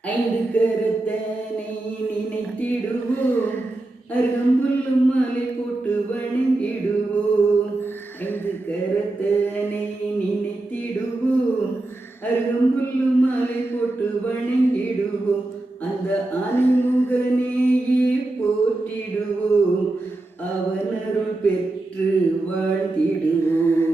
ஐந்து கருத்தனை நினைத்திடுவோம். அருகம்புல்லும் மாலை போட்டு வணங்கிடுவோம். ஐந்து கருத்தனை நினைத்திடுவோம். அருகம்புல்லும் மாலை போட்டு வணங்கிடுவோம். அந்த அணிமுகனேயே போற்றிடுவோம். அவன் அருள் பெற்று வாழ்ந்திடுவோம்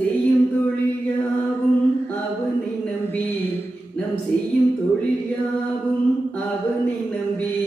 செய்யும் தொழில் யாவும் அவனை நம்பி. நம் செய்யும் தொழில் யாவும் அவனை நம்பி.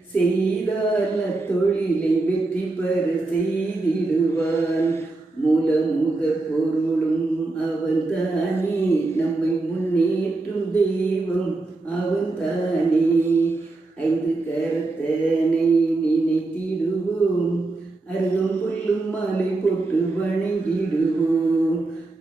செய்தால் தொழிலை வெற்றி பெற செய்திடுவான். மூலமுக பொருளும் அவன் தானே. நம்மை முன்னேற்றும் தெய்வம் அவன் தானே. ஐந்து கரத்தனை நினைத்திடுவோம். அருகம் புல்லும் மாலை போட்டு வணங்கிடுவோம்.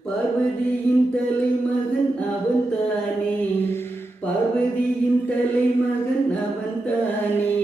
பார்வதியின் தலைமகன் அவன் தானே பார்வதியின் தலைமகன் அவன் தானே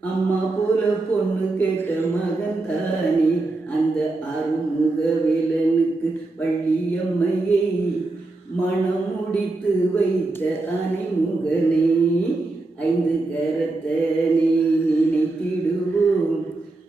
அம்மா போல பொண்ணு கேட்ட மகன் தானே அந்த அருமுக வேலனுக்கு வள்ளியம்மையை மனம் முடித்து வைத்த அனைமுகனே ஐந்து கரத்தனை நினைத்திடுவோம்.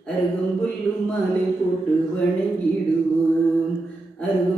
அருகம்புல்லும் மாலை போட்டு வணங்கிடுவோம். அருகும்